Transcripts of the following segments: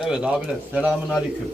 Evet abiler selamun aleyküm.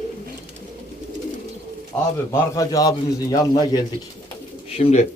Abi markacı abimizin yanına geldik. Şimdi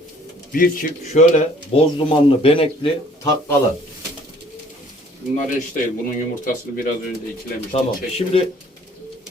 bir çift şöyle boz dumanlı benekli takkalı. Bunlar eş değil. Bunun yumurtasını biraz önce ikilemiştim. Tamam. çektim. Şimdi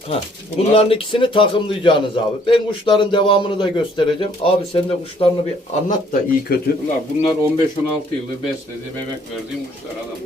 ha, Bunlar- bunların ikisini takımlayacaksınız abi. Ben kuşların devamını da göstereceğim. Abi sen de kuşlarını bir anlat da iyi kötü. Bunlar, bunlar 15-16 yıldır besledi, bebek verdiğim kuşlar adam.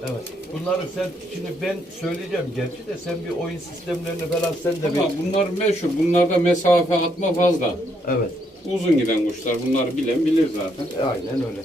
Evet. Bunları sen şimdi ben söyleyeceğim gerçi de sen bir oyun sistemlerini falan sen de bir Ama bunlar meşhur. Bunlarda mesafe atma fazla. Evet. Uzun giden kuşlar. Bunları bilen bilir zaten. Aynen öyle.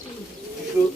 Şu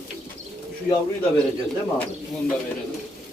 şu yavruyu da vereceğiz değil mi abi? Bunu da verelim.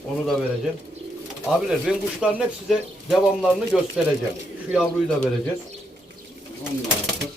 Onu da vereceğim. Abiler ben kuşların hep size devamlarını göstereceğim. Şu yavruyu da vereceğiz. Onu da yaptık.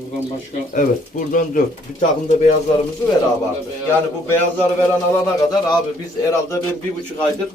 Buradan başka Evet buradan dört. Bir takım da beyazlarımızı ver abi artık. beyaz Yani bu beyazları veren alana kadar abi biz herhalde ben bir buçuk aydır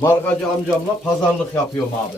markacı amcamla pazarlık yapıyorum abi.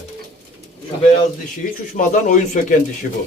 Şu beyaz dişi hiç uçmadan oyun söken dişi bu.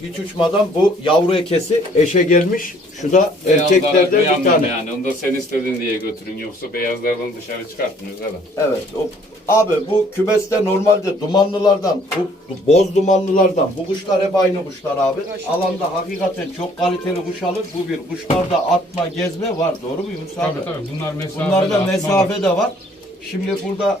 Hiç uçmadan bu yavru ekesi eşe gelmiş. Şu da erkeklerden bir tane. Yani onu da sen istedin diye götürün. Yoksa beyazlardan dışarı çıkartmıyoruz adam. Evet. O, abi bu kümeste normalde dumanlılardan, bu, bu boz dumanlılardan bu kuşlar hep aynı kuşlar abi. Alanda hakikaten çok kaliteli kuş alır. Bu bir. Kuşlarda atma, gezme var. Doğru mu Yunus abi? Tabii tabii. Bunlar mesafe. Bunlarda mesafe de var. Şimdi burada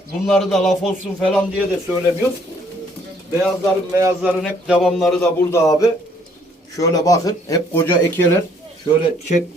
bunları da laf olsun falan diye de söylemiyoruz. Beyazların beyazların hep devamları da burada abi. Şöyle bakın hep koca ekeler. Şöyle çek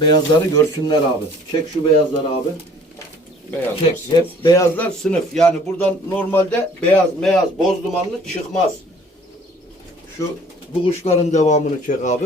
beyazları görsünler abi. Çek şu beyazları abi. Beyazlar. Çek, hep beyazlar sınıf. Yani buradan normalde beyaz, beyaz, boz dumanlı çıkmaz. Şu bu kuşların devamını çek abi.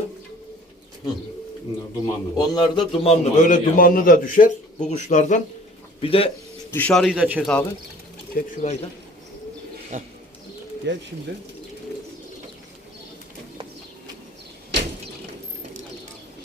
Dumanlı. Onlar da dumanlı. Dumanlı Böyle yani. dumanlı da düşer bu kuşlardan. Bir de dışarıyı da çek abi. Çek şurayı da. Gel şimdi.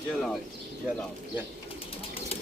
Gel abi. Gel abi. Gel.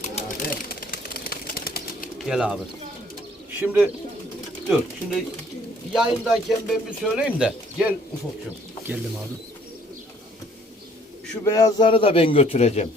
Gel abi. Gel abi. Şimdi dur. Şimdi yayındayken ben bir söyleyeyim de. Gel Ufukcuğum. Geldim abi. Şu beyazları da ben götüreceğim.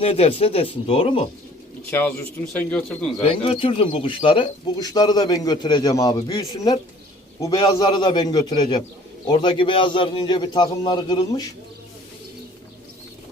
Ne derse desin. Doğru mu? İki ağız üstünü sen götürdün zaten. Ben götürdüm bu kuşları. Bu kuşları da ben götüreceğim abi. Büyüsünler. Bu beyazları da ben götüreceğim. Oradaki beyazların ince bir takımları kırılmış.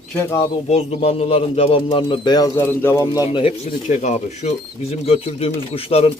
Çek abi o boz dumanlıların devamlarını, beyazların devamlarını hepsini çek abi. Şu bizim götürdüğümüz kuşların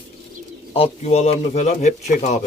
alt yuvalarını falan hep çek abi.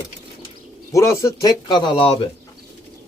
Burası tek kanal abi.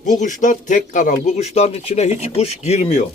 Bu kuşlar tek kanal. Bu kuşların içine hiç kuş girmiyor.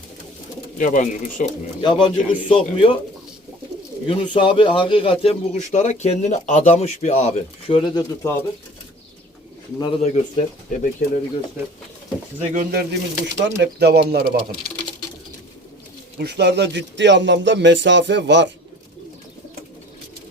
Yabancı kuş sokmuyor. Yabancı Kendi kuş sokmuyor. Yunus abi hakikaten bu kuşlara kendini adamış bir abi. Şöyle de tut abi. Şunları da göster. Ebekeleri göster. Size gönderdiğimiz kuşların hep devamları bakın. Kuşlarda ciddi anlamda mesafe var.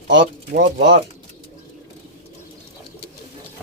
Atma var.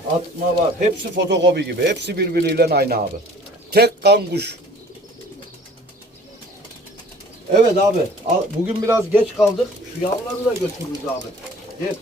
Atma var. Hepsi fotokopi gibi. Hepsi birbiriyle aynı abi. Tek kan kuş. Evet abi. Bugün biraz geç kaldık. Şu yavruları da götürürüz abi. Gel.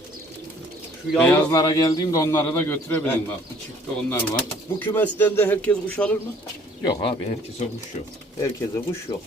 Şu yavru, Beyazlara geldiğimde onları da götürebilin bak. Bir çifte onlar var. bu kümesten de herkes kuş alır mı? Yok abi herkese kuş yok. Herkese kuş yok.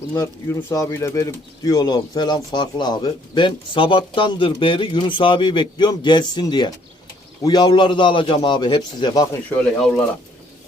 Bunlar Yunus abiyle benim diyaloğum falan farklı abi. Ben sabahtandır beri Yunus abiyi bekliyorum gelsin diye. Bu yavruları da alacağım abi hep size. Bakın şöyle yavrulara.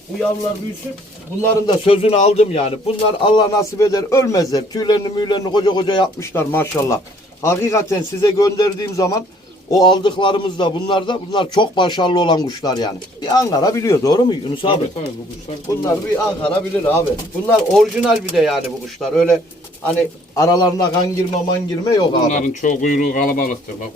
Bu yavrular büyüsün. Bunların da sözünü aldım yani. Bunlar Allah nasip eder ölmezler. Tüylerini müylerini koca koca yapmışlar maşallah. Hakikaten size gönderdiğim zaman o aldıklarımız da bunlar da bunlar çok başarılı olan kuşlar yani. Bir Ankara biliyor doğru mu Yunus abi? Tabii tabii bu kuşlar. Bunlar bir Ankara bilir abi. Bunlar orijinal bir de yani bu kuşlar. Öyle hani aralarına kan girme man girme yok abi. Bunların çoğu kuyruğu kalabalıktır. Bak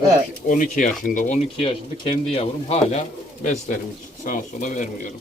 Evet. kuş 12 yaşında, 12 yaşında kendi yavrum hala beslerim. Sağa sola vermiyorum.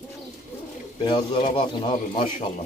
Beyazlara bakın abi maşallah.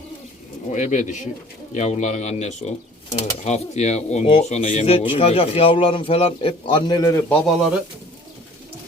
O ebe dişi. Yavruların annesi o. Evet. Haftaya 10 gün O sonra yeme size olur. çıkacak götürür. yavruların falan hep anneleri, babaları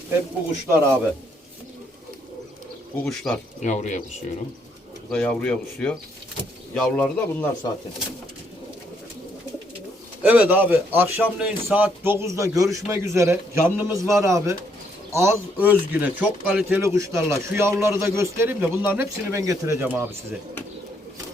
hep bu kuşlar abi. Bu kuşlar. Yavruya kusuyorum. Bu da yavruya kusuyor. Yavruları da bunlar zaten. Evet abi akşamleyin saat 9'da görüşmek üzere. Canlımız var abi. Az özgüne çok kaliteli kuşlarla. Şu yavruları da göstereyim de bunların hepsini ben getireceğim abi size.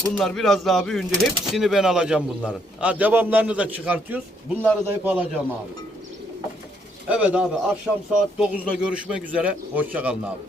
Bunlar biraz daha büyüyünce hepsini ben alacağım bunların. Ha devamlarını da çıkartıyoruz. Bunları da hep alacağım abi. Evet abi akşam saat 9'da görüşmek üzere. Hoşça kalın abi.